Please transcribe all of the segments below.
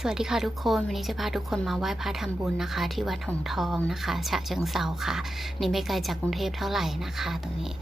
สวัสดีค่ะทุกคน วันนี้จะพาทุกคนมาไหว้พระทำบุญนะคะ ที่วัดหงทองนะคะฉะเชิงเซาค่ะ นี่ไม่ไกลจากกรุงเทพเท่าไหร่นะคะตรงนี้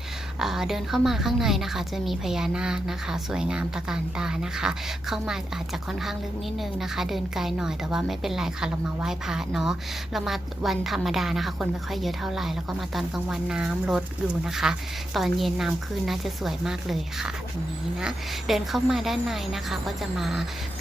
เดินเข้ามาข้างในนะคะ จะมีพญานาคนะคะ สวยงามตะการตานะคะ เข้ามาอาจจะค่อนข้างลึกนิดนึงนะคะ เดินไกลหน่อยแต่ว่าไม่เป็นไรค่ะเรามาไหว้พระเนาะเรามาวันธรรมดานะคะ คนไม่ค่อยเยอะเท่าไหร่แล้วก็มาตอนกลางวันน้ำลดอยู่นะคะ ตอนเย็นน้ำขึ้นน่าจะสวยมากเลยค่ะ ตรงนี้นะเดินเข้ามาด้านในนะคะก็จะมา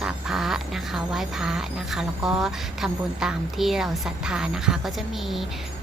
กราบพระนะคะไหว้พระนะคะ แล้วก็ทำบุญตามที่เราศรัทธานะคะ ก็จะมี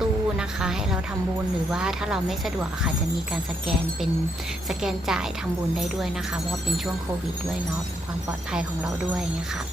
ตู้นะคะให้เราทำบุญหรือว่าถ้าเราไม่สะดวกะค่ะจะมีการสแกนเป็นสแกนจ่ายทำบุญได้ด้วยนะคะ เพราะเป็นช่วงโควิดด้วยเนาะเป็นความปลอดภัยของเราด้วยอย่างเงี้ยค่ะ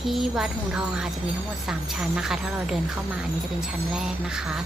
ที่วัดหงทองะค่ะจะมีทั้งหมด 3 ชั้นนะคะ ถ้าเราเดินเข้ามาอันนี้จะเป็นชั้นแรกนะคะ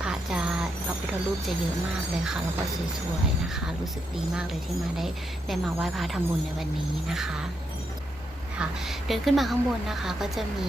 พระจะพระพุทธรูปจะเยอะมากเลยค่ะ แล้วก็สวยๆนะคะ รู้สึกดีมากเลยที่มาได้ได้มาไหว้พระทำบุญในวันนี้นะคะ คะ เดินขึ้นมาข้างบนนะคะ ก็จะมี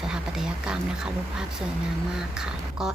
สถาปัตยกรรมนะคะรูปภาพสวยงามมากค่ะ ก็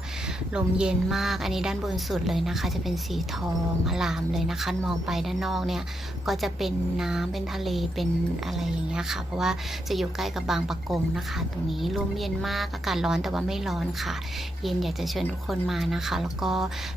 ลมเย็นมาก อันนี้ด้านบนสุดเลยนะคะ จะเป็นสีทองอลามเลยนะคะ มองไปด้านนอกเนี่ย ก็จะเป็นน้ำเป็นทะเลเป็นอะไรอย่างเงี้ยค่ะ เพราะว่าจะอยู่ใกล้กับบางปะกงนะคะ ตรงนี้ลมเย็นมากอากาศร้อนแต่ว่าไม่ร้อนค่ะ เย็นอยากจะเชิญทุกคนมานะคะ แล้วก็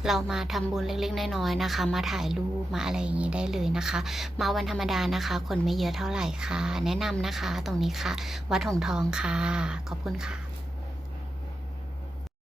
เรามาทำบุญเล็กๆน้อยๆนะคะ มาถ่ายรูปมาอะไรอย่างนี้ได้เลยนะคะ มาวันธรรมดานะคะ คนไม่เยอะเท่าไหร่ค่ะ แนะนำนะคะ ตรงนี้ค่ะ วัดหงทองค่ะ ขอบคุณค่ะ